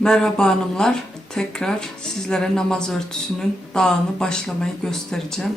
Merhaba hanımlar. Tekrar sizlere namaz örtüsünün dağını başlamayı göstereceğim.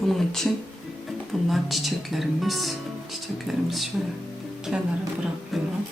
Bunun için bunlar çiçeklerimiz. Çiçeklerimizi şöyle kenara bırakıyorum.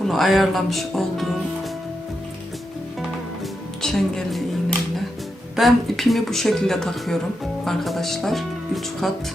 Bunu ayarlamış olduğum çengelli iğneyle. Ben ipimi bu şekilde takıyorum arkadaşlar. 3 kat.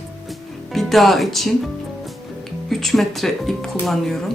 Bir dağ için 3 metre ip kullanıyorum.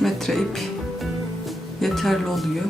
3 metre ip yeterli oluyor.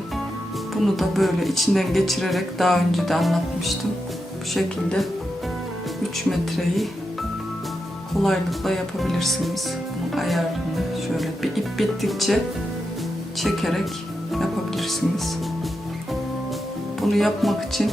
Bunu da böyle içinden geçirerek daha önce de anlatmıştım. Bu şekilde 3 metreyi kolaylıkla yapabilirsiniz. Bunun ayarını şöyle bir ip bittikçe çekerek yapabilirsiniz. Bunu yapmak için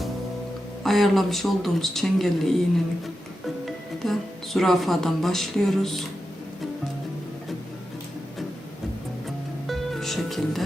ayarlamış olduğumuz çengelli iğnenin de zürafadan başlıyoruz. Şekilde.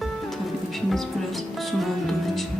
Tabii ipimiz biraz uzun olduğu için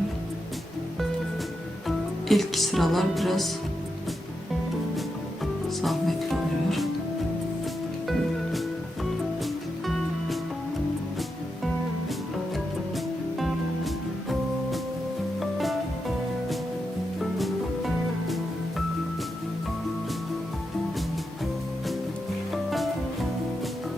ilk sıralar biraz zahmetli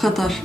kadar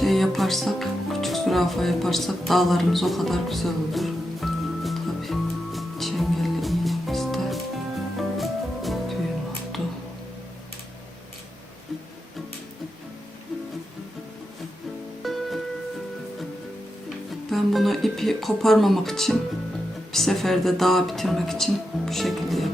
şey yaparsak, küçük zürafa yaparsak dağlarımız o kadar güzel olur. Tabii çengelli iğnemiz de düğüm oldu. Ben bunu ipi koparmamak için bir seferde dağı bitirmek için bu şekilde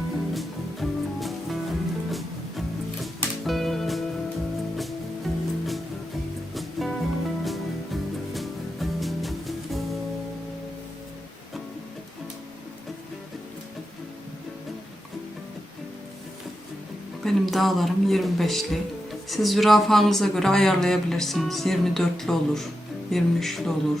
Benim dağlarım 25'li. Siz zürafanıza göre ayarlayabilirsiniz. 24'lü olur, 23'lü olur.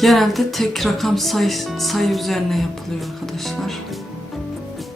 Genelde tek rakam sayı, sayı üzerine yapılıyor arkadaşlar.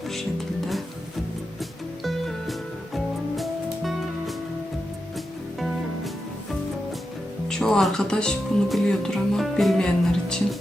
Bu şekilde. Çoğu arkadaş bunu biliyordur ama bilmeyenler için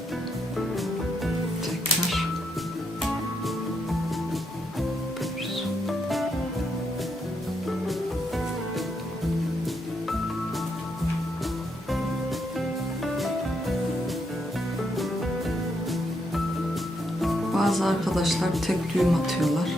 Bazı arkadaşlar tek düğüm atıyorlar.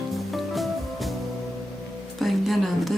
Ben genelde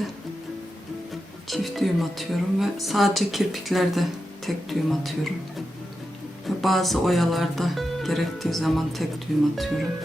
çift düğüm atıyorum ve sadece kirpiklerde tek düğüm atıyorum. Ve bazı oyalarda gerektiği zaman tek düğüm atıyorum.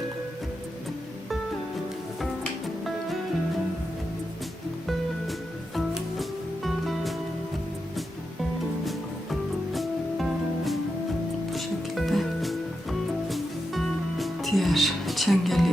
Diğer çengelli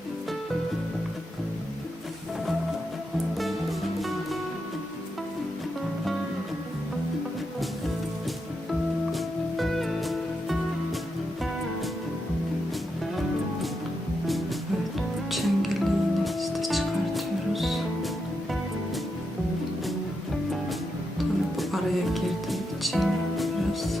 araya girdiği için biraz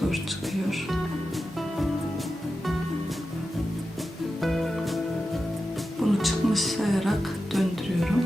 zor çıkıyor. Bunu çıkmış sayarak döndürüyorum.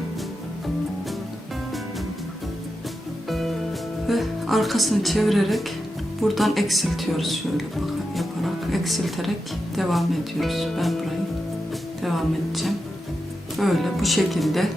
Ve arkasını çevirerek buradan eksiltiyoruz şöyle yaparak eksilterek devam ediyoruz. Ben burayı devam edeceğim. Böyle bu şekilde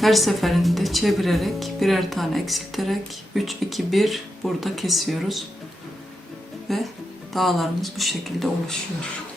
her seferinde çevirerek birer tane eksilterek 3 2 1 burada kesiyoruz ve dağlarımız bu şekilde oluşuyor.